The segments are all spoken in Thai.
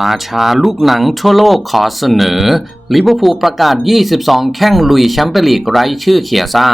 ราชาลูกหนังทั่วโลกขอเสนอ ลิเวอร์พูลประกาศ 22 แข้งลุยแชมเปี้ยนลีกไร้ชื่อเขียซ่า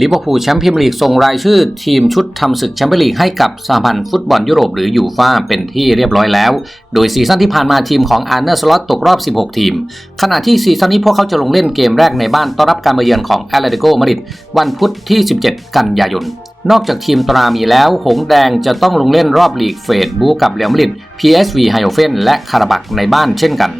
ลิเวอร์พูลแชมเปี้ยนลีกส่งรายชื่อทีมชุดทำศึกแชมเปี้ยนลีกให้กับสหพันธ์ฟุตบอลยุโรปหรือยูฟ่าเป็นที่เรียบร้อยแล้ว โดยซีซั่นที่ผ่านมาทีมของอาร์เนอร์สล็อตตกรอบ 16 ทีม ขณะที่ซีซั่นนี้พวกเขาจะลงเล่นเกมแรกในบ้านต้อนรับการมาเยือนของแอตเลติโกมาดริดวันพุธที่ 17 กันยายนนอกจากทีมตรามีแล้ว หงแดงจะต้องลงเล่นรอบลีกเฟดบูกับเรอัลมาดริด PSV ไฮโอเฟนและคาราบักในบ้านเช่นกัน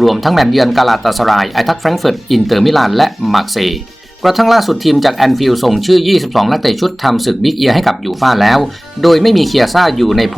รวมทั้งแมตช์เยือนกาลาตาสรายไอทักแฟรงก์เฟิร์ตอินเตอร์มิลานและมาร์เซย์ กระทั่งล่าสุดทีมจากแอนฟิลด์ส่งชื่อ 22 นักเตะชุดทำศึกบิ๊กเอียให้กับยูฟ่าแล้ว โดยไม่มีเคียซ่าอยู่ในโผ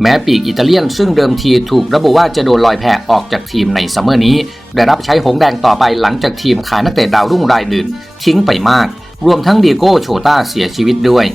แม้ปีกอิตาเลียนซึ่งเดิมทีถูกระบุว่าจะโดนลอยแพออกจากทีมในซัมเมอร์นี้ ได้รับใช้หงแดงต่อไปหลังจากทีมขายนักเตะดาวรุ่งรายอื่น ทิ้งไปมาก รวมทั้งดีโก้โชต้าเสียชีวิตด้วย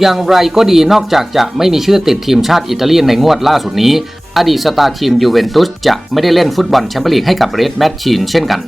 อย่างไรก็ดีนอกจากจะไม่มีชื่อติดทีมชาติอิตาเลียนในงวดล่าสุดนี้ อดีตสตาร์ทีมยูเวนตุสจะไม่ได้เล่นฟุตบอลแชมเปี้ยนลีกให้กับเรดแมทชีนเช่นกัน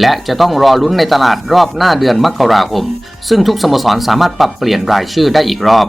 และจะต้องรอลุ้นในตลาดรอบหน้าเดือนมกราคม ซึ่งทุกสโมสรสามารถปรับเปลี่ยนรายชื่อได้อีกรอบ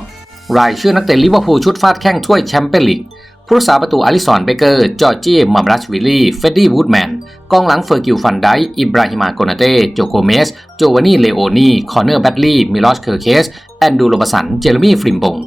รายชื่อนักเตะลิเวอร์พูลชุดฟาดแข้งถ้วยแชมเปี้ยนลีกผู้รักษาประตูอลิสันเบเกอร์ จอร์จี้มัมรัชวิลลี่ เฟดดี้วูดแมน กองหลังเฟอร์กิวฟันไดอิบราฮิมาโกนาเต้ โจโกเมส โจวานี่เลโอนี คอนเนอร์แบดลีย์มิลอชเคอร์เคส แอนดูโรบสัน เจเรมี่ฟริมบง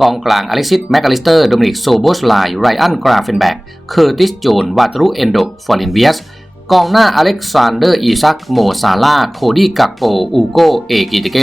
กองกลางอเล็กซิส แมคอลิสเตอร์ โดมินิก โซโบสไลไรอัน กราเฟนแบก เคอร์ติส โจน วาตรุ เอนโด ฟอร์ลินเวียส กองหน้าอเล็กซานเดอร์อีซักโมซาลาโคดี้กักโปอูโกเอกิเตเก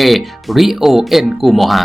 ริโอเอ็นกูโมฮา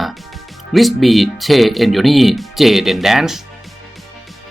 ริสบีเชเอนโยนีเจเดนแดนส์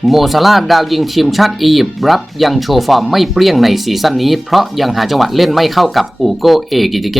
โมซาลาดาวยิงทีมชาติอียิปต์รับยังโชว์ฟอร์มไม่เปรี้ยงในซีซั่นนี้ เพราะยังหาจังหวะเล่นไม่เข้ากับอูโกเอกิติเก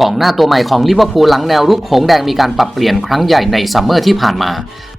กองหน้าตัวใหม่ของลิเวอร์พูลหลังแนวรุกหงแดงมีการปรับเปลี่ยนครั้งใหญ่ในซัมเมอร์ที่ผ่านมา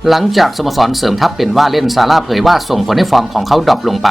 หลังจากสโมสรเสริมทัพเป็นว่าเล่นซาร่าเผยว่าส่งผลให้ฟอร์มของเขาดรอปลงไป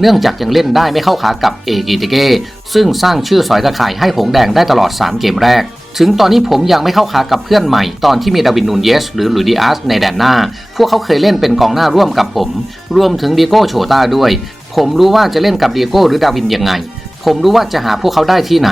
เนื่องจากยังเล่นได้ไม่เข้าขากับเอกิติเก้ซึ่งสร้างชื่อสอยตะข่ายให้หงแดงได้ตลอด 3 เกมแรก ถึงตอนนี้ผมยังไม่เข้าขากับเพื่อนใหม่ ตอนที่มีดาวินนูนเยส หรือลุยดิอาสในแดนหน้า พวกเขาเคยเล่นเป็นกองหน้าร่วมกับผม รวมถึงดีโก้โชต้าด้วย ผมรู้ว่าจะเล่นกับดีโก้หรือดาวินยังไง ผมรู้ว่าจะหาพวกเขาได้ที่ไหน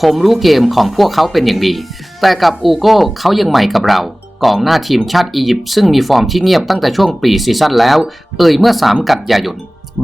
ผมรู้เกมของพวกเขาเป็นอย่างดี แต่กับอูโก้เขายังใหม่กับเรากองหน้าทีมชาติอียิปต์ซึ่งมีฟอร์มที่เงียบตั้งแต่ช่วงปรีซีซั่นแล้ว เอ่ยเมื่อ 3 กันยายน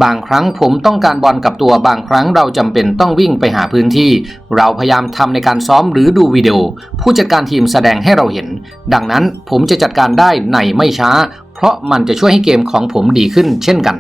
บางครั้งผมต้องการบอลกับตัวบางครั้งเราจำเป็นต้องวิ่งไปหาพื้นที่ เราพยายามทำในการซ้อมหรือดูวิดีโอ ผู้จัดการทีมแสดงให้เราเห็น ดังนั้นผมจะจัดการได้ในไม่ช้า เพราะมันจะช่วยให้เกมของผมดีขึ้นเช่นกัน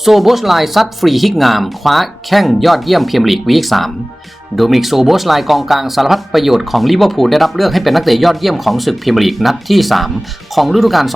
โซโบสไลซัดฟรีฮิกงาม คว้าแข้งยอดเยี่ยมเมียร์ลีกวีค3โดมิกโซโบสไลกองกลางสารพัดประโยชน์ของลิเวอร์พูลได้รับเลือกให้เป็นนักเตะยอดเยี่ยมของศึกเมียร์ลีกนัดที่ 3 ของฤดูกาล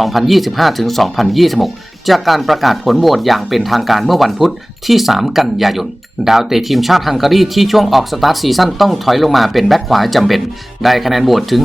2025-2026 จากการประกาศผลโหวตอย่างเป็นทางการเมื่อวันพุธที่ 3 กันยายน ดาวเตะทีมชาติฮังการีที่ช่วงออกสตาร์ทซีซั่นต้องถอยลงมาเป็นแบ็คขวาจำเป็น ได้คะแนนโหวตถึง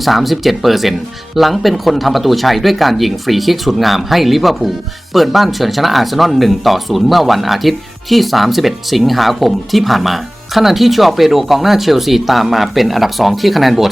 37%หลังเป็นคนทำประตูชัยด้วยการยิงฟรีคิกสุดงามให้ลิเวอร์พูลเปิดบ้านเฉือนชนะอาร์เซนอล1ต่อ0เมื่อวันอาทิตย์ที่ 31 สิงหาคมที่ผ่านมาขณะที่ชัวเปโดกองหน้าเชลซีตามมาเป็นอันดับ 2 ที่คะแนนโหวต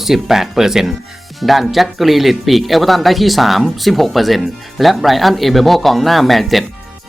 18% ด้านแจ็คกรีลิตปีกเอเวอร์ตันได้ที่ 3 16%และไบรอันเอเบโมกองหน้าแมนเจ็ด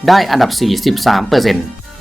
ได้อันดับ 4 13%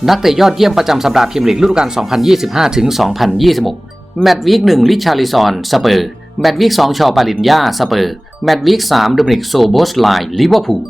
นักเตะยอดเยี่ยมประจำสัปดาห์พรีเมียร์ลีกฤดูกาล 2025-2026 แมตช์วีค1ลิชาริซอนสเปอร์ แมตช์วีค2ชอปาลินยาสเปอร์ แมตช์วีค3โดมินิกโซโบสไลลิเวอร์พูล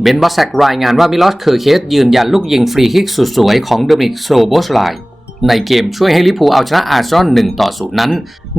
เบนบอสแซกรายงานว่ามิลอสเคอร์เคสยืนยันลูกยิงฟรีคิกสุดสวยของโดมินิกโซโบสไล ในเกมช่วยให้ลิพูเอาชนะอาร์เซนอล1ต่อ0นั้น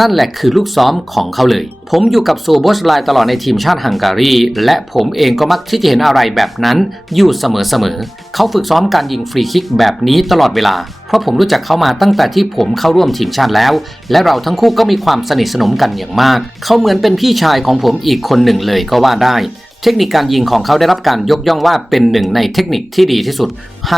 นั่นแหละคือลูกซ้อมของเขาเลย ผมอยู่กับโซโบสไลตลอดในทีมชาติฮังการี และผมเองก็มักที่จะเห็นอะไรแบบนั้นอยู่เสมอๆเขาฝึกซ้อมการยิงฟรีคิกแบบนี้ตลอดเวลา เพราะผมรู้จักเขามาตั้งแต่ที่ผมเข้าร่วมทีมชาติแล้ว และเราทั้งคู่ก็มีความสนิทสนมกันอย่างมาก เขาเหมือนเป็นพี่ชายของผมอีกคนหนึ่งเลยก็ว่าได้ เทคนิคการยิงของเขาได้รับการยกย่องว่าเป็นหนึ่งในเทคนิคที่ดีที่สุด ห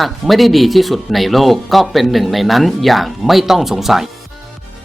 ากไม่ได้ดีที่สุดในโลกก็เป็นหนึ่งในนั้นอย่างไม่ต้องสงสัย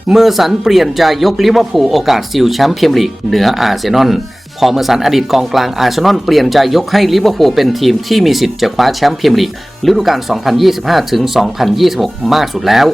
เมอร์สันเปลี่ยนใจยกลิเวอร์พูลโอกาสซิลแชมป์เพียร์ลีกเหนืออาร์เซนอล พอเมอร์สันอดีตกองกลางอาร์เซนอลเปลี่ยนใจยกให้ลิเวอร์พูลเป็นทีมที่มีสิทธิ์จะคว้าแชมป์พรีเมียร์ลีกฤดูกาล 2025-2026 มากสุดแล้ว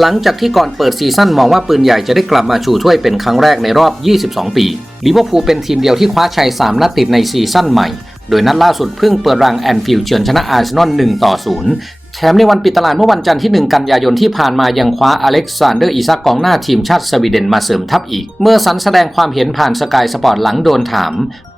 หลังจากที่ก่อนเปิดซีซั่นมองว่าปืนใหญ่จะได้กลับมาชูถ้วยเป็นครั้งแรกในรอบ 22 ปีลิเวอร์พูลเป็นทีมเดียวที่คว้าชัย 3 นัดติดในซีซั่นใหม่ โดยนัดล่าสุดเพิ่งเปิดรังแอนฟิลด์เฉือนชนะอาร์เซนอล1ต่อ0แถมในวันปิดตลาดเมื่อวันจันทร์ที่ 1 กันยายนที่ผ่านมายังคว้าอเล็กซานเดอร์อิซักกองหน้าทีมชาติสวีเดนมาเสริมทัพอีก เมื่อสันแสดงความเห็นผ่านสกายสปอร์ตหลังโดนถาม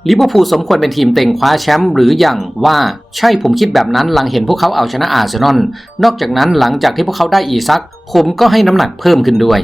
ลิเวอร์พูลสมควรเป็นทีมเต็งคว้าแชมป์หรืออยังว่าใช่ผมคิดแบบนั้นหลังเห็นพวกเขาเอาชนะอาร์เซนอลนอกจากนั้นหลังจากที่พวกเขาได้อีซักผมก็ให้น้ำหนักเพิ่มขึ้นด้วย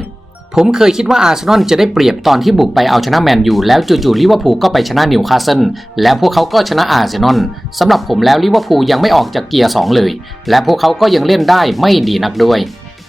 ผมเคยคิดว่าอาร์เซนอลจะได้เปรียบตอนที่บุกไปเอาชนะแมนยูแล้วจู่ๆลิเวอร์พูลก็ไปชนะนิวคาสเซิลแล้วพวกเขาก็ชนะอาร์เซนอลสำหรับผมแล้วลิเวอร์พูลยังไม่ออกจากเกียร์ 2 เลย และพวกเขาก็ยังเล่นได้ไม่ดีนักด้วย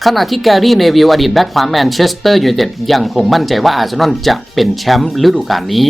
ขณะที่แกรี่เนวิลอดีตแบ็คขวาแมนเชสเตอร์ยูไนเต็ดยังคงมั่นใจว่าอาร์เซนอลจะเป็นแชมป์ฤดูกาลนี้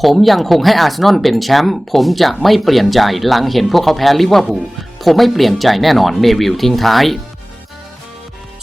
ผมยังคงให้อาร์เซนอลเป็นแชมป์ผมจะไม่เปลี่ยนใจหลังเห็นพวกเขาแพ้ลิเวอร์พูลผมไม่เปลี่ยนใจแน่นอนเนวิลทิ้งท้าย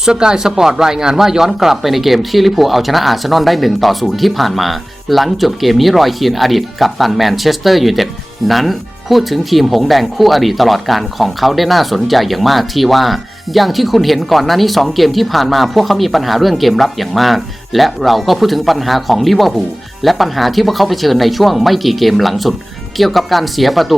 สกายสปอร์ตรายงานว่าย้อนกลับไปในเกมที่ลิเวอร์พูลเอาชนะอาร์เซนอลได้ 1 ต่อ 0 ที่ผ่านมา หลังจบเกมนี้รอยเคียนอดีตกับตันแมนเชสเตอร์ยูไนเต็ดนั้นพูดถึงทีมหงแดงคู่อดีตตลอดการของเขาได้น่าสนใจอย่างมากที่ว่า อย่างที่คุณเห็นก่อนหน้านี้ 2 เกมที่ผ่านมาพวกเขามีปัญหาเรื่องเกมรับอย่างมาก และเราก็พูดถึงปัญหาของลิเวอร์พูลและปัญหาที่พวกเขาเผชิญในช่วงไม่กี่เกมหลังสุด เกี่ยวกับการเสียประตู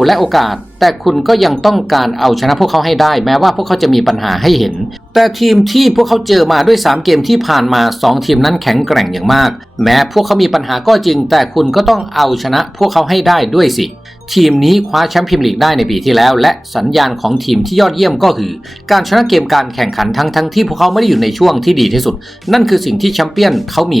และโอกาส แต่คุณก็ยังต้องการเอาชนะพวกเขาให้ได้ แม้ว่าพวกเขาจะมีปัญหาให้เห็น แต่ทีมที่พวกเขาเจอมาด้วย 3 เกมที่ผ่านมา 2 ทีมนั้นแข็งแกร่งอย่างมาก แม้พวกเขามีปัญหาก็จริง แต่คุณก็ต้องเอาชนะพวกเขาให้ได้ด้วยสิ ทีมนี้คว้าแชมป์พรีเมียร์ลีกได้ในปีที่แล้ว และสัญญาณของทีมที่ยอดเยี่ยมก็คือ การชนะเกมการแข่งขันทั้งทั้งที่พวกเขาไม่ได้อยู่ในช่วงที่ดีที่สุด นั่นคือสิ่งที่แชมเปี้ยนเขามี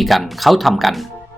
กันเขาทำกัน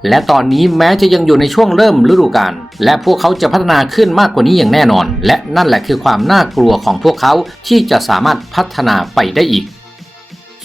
และตอนนี้แม้จะยังอยู่ในช่วงเริ่มฤดูกาลและพวกเขาจะพัฒนาขึ้นมากกว่านี้อย่างแน่นอน และนั่นแหละคือความน่ากลัวของพวกเขาที่จะสามารถพัฒนาไปได้อีก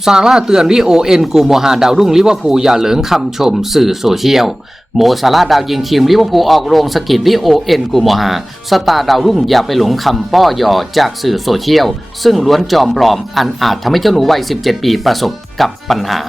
ซาร่าเตือนริโอเอ็นกูโมฮาดาวรุ่งลิเวอร์พูลอย่าเหลิงคำชมสื่อโซเชียล โมซาร่าดาวยิงทีมลิเวอร์พูลออกโรงสกิดริโอเอ็นกูโมฮาสตาร์ดาวรุ่งอย่าไปหลงคำป้อยอจากสื่อโซเชียล ซึ่งล้วนจอมปลอมอันอาจทำให้เจ้าหนูวัย 17 ปีประสบกับปัญหา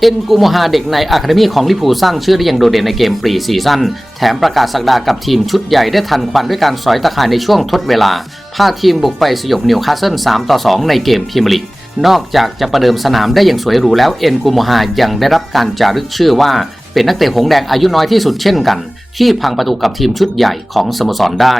เอ็นกูโมฮาเด็กในอะคาเดมีของลิเวอร์พูสร้างชื่อได้อย่างโดดเด่นในเกมปรีซีซั่นแถมประกาศสักดากับทีมชุดใหญ่ได้ทันควันด้วยการสอยตะข่ายในช่วงทดเวลา พาทีมบุกไปสยบนิวคาสเซิล3ต่อ 2 ในเกมพรีเมียร์ลีกนอกจากจะประเดิมสนามได้อย่างสวยหรูแล้วเอ็นกูโมฮายังได้รับการจารึกชื่อว่า เป็นนักเตะหงแดงอายุน้อยที่สุดเช่นกัน ที่พังประตูกับทีมชุดใหญ่ของสโมสรได้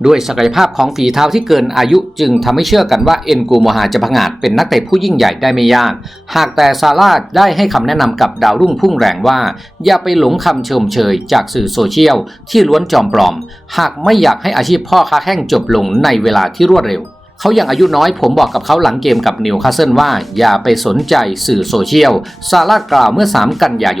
ด้วยศักยภาพของฝีเท้าที่เกินอายุจึงทำให้เชื่อกันว่าเอ็นกูโมฮาจะพังอาจเป็นนักเตะผู้ยิ่งใหญ่ได้ไม่ยาก หากแต่ซาร่าได้ให้คำแนะนำกับดาวรุ่งพุ่งแรงว่า อย่าไปหลงคำชมเชยจากสื่อโซเชียลที่ล้วนจอมปลอม หากไม่อยากให้อาชีพพ่อค้าแข้งจบลงในเวลาที่รวดเร็ว เขายังอายุน้อยผมบอกกับเขาหลังเกมกับนิวคาสเซิลว่า อย่าไปสนใจสื่อโซเชียล ซาร่ากล่าวเมื่อ 3 กันยาย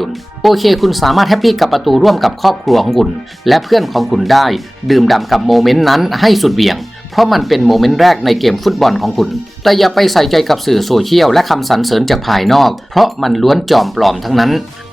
น โอเค คุณสามารถแฮปปี้กับประตูร่วมกับครอบครัวของคุณ และเพื่อนของคุณได้ ดื่มด่ำกับโมเมนต์นั้นให้สุดเหวี่ยง เพราะมันเป็นโมเมนต์แรกในเกมฟุตบอลของคุณ แต่อย่าไปใส่ใจกับสื่อโซเชียลและคำสรรเสริญจากภายนอก เพราะมันล้วนจอมปลอมทั้งนั้น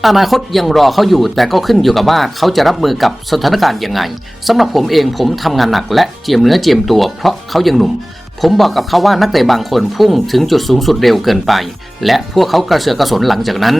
อนาคตยังรอเขาอยู่แต่ก็ขึ้นอยู่กับว่าเขาจะรับมือกับสถานการณ์ยังไงสำหรับผมเองผมทำงานหนักและเจียมเนื้อเจียมตัว เพราะเขายังหนุ่ม ผมบอกกับเขาว่านักเตะบางคนพุ่งถึงจุดสูงสุดเร็วเกินไป และพวกเขากระเสือกกระสนหลังจากนั้น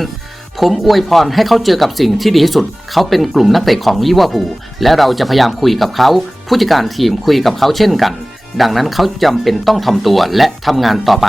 ผมอวยพรให้เขาเจอกับสิ่งที่ดีที่สุด เขาเป็นกลุ่มนักเตะของลิเวอร์พูลและเราจะพยายามคุยกับเขา ผู้จัดการทีมคุยกับเขาเช่นกัน ดังนั้นเขาจำเป็นต้องทำตัวและทำงานต่อไป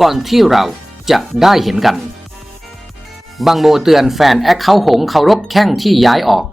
ก่อนที่เราจะได้เห็นกันบังโมเตือนแฟนแอคเคาหงเคารพแข้งที่ย้ายออก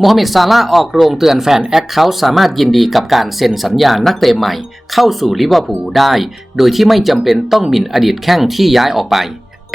โมฮัมเหม็ดซาลาออกโรงเตือนแฟนแอคเคาท์สามารถยินดีกับการเซ็นสัญญานักเตะใหม่ เข้าสู่ลิเวอร์พูลได้ โดยที่ไม่จำเป็นต้องหมิ่นอดีตแข้งที่ย้ายออกไป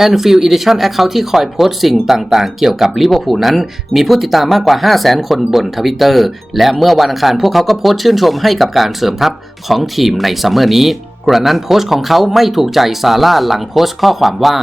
Anfield Edition Account ที่คอยโพสต์สิ่งต่างๆ เกี่ยวกับลิเวอร์พูลนั้น มีผู้ติดตามมากกว่า 500,000 คนบนทวิตเตอร์และเมื่อวันอังคารพวกเขาก็โพสต์ชื่นชมให้กับการเสริมทัพของทีมในซัมเมอร์นี้ กระนั้นโพสต์ของเขาไม่ถูกใจซาร่าหลังโพสต์ข้อความว่า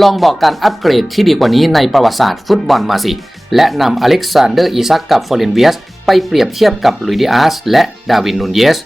ลองบอกการอัปเกรดที่ดีกว่านี้ในประวัติศาสตร์ฟุตบอลมาสิ และนำอเล็กซานเดอร์อิซักกับฟอร์เรนเวียสไปเปรียบเทียบกับลุยดิอาสและดาวินนูนเยส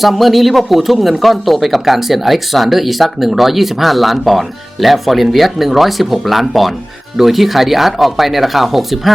ซัมเมอร์นี้ลิเวอร์พูลทุ่มเงินก้อนโตไปกับการเซ็นอเล็กซานเดอร์อิซัก 125 ล้านปอนด์และฟอร์เรนเวียส 116 ล้านปอนด์โดยที่ขายดิอาร์ตออกไปในราคา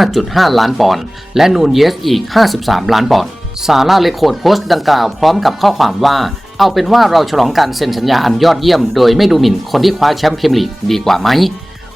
65.5 ล้านปอนด์และนูนเยสอีก 53 ล้านปอนด์ซาร่าเลโคดโพสต์ดังกล่าวพร้อมกับข้อความว่าเอาเป็นว่าเราฉลองการเซ็นสัญญาอันยอดเยี่ยมโดยไม่ดูหมิ่นคนที่คว้าแชมป์พรีเมียร์ลีกดีกว่าไหม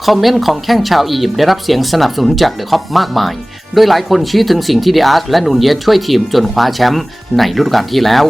คอมเมนต์ของแข้งชาวอียิปต์ได้รับเสียงสนับสนุนจากเดอะคอปมากมาย โดยหลายคนชี้ถึงสิ่งที่เดอาร์สและนูนเยสช่วยทีมจนคว้าแชมป์ในฤดูกาลที่แล้ว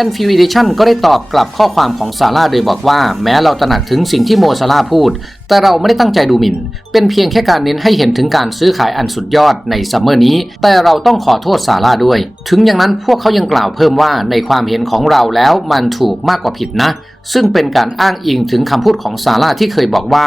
a n f i e l d Edition ก็ได้ตอบกลับข้อความของซาร่าโดยบอกว่า แม้เราตระหนักถึงสิ่งที่โมซาร่าพูด แต่เราไม่ได้ตั้งใจดูหมิ่น เป็นเพียงแค่การเน้นให้เห็นถึงการซื้อขายอันสุดยอดในซัมเมอร์นี้ แต่เราต้องขอโทษซาร่าด้วย ถึงอย่างนั้นพวกเขายังกล่าวเพิ่มว่าในความเห็นของเราแล้วมันถูกมากกว่าผิดนะ ซึ่งเป็นการอ้างอิงถึงคำพูดของซาร่าที่เคยบอกว่า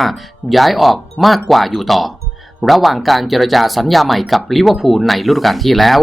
ย้ายออกมากกว่าอยู่ต่อ ระหว่างการเจรจาสัญญาใหม่กับลิเวอร์พูลในฤดูกาลที่แล้ว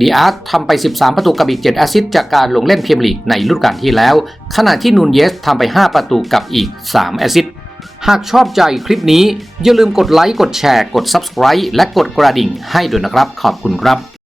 ดีอาร์ตทำไป 13 ประตูกับอีก 7 แอสซิสต์จากการลงเล่นเพียร์ลีกในฤดูกาลที่แล้ว ขณะที่นูนเยสทำไป 5 ประตูกับอีก 3 แอสซิสต์หากชอบใจคลิปนี้ อย่าลืมกดไลค์ กดแชร์ กด Subscribe และกดกระดิ่งให้ด้วยนะครับ ขอบคุณครับ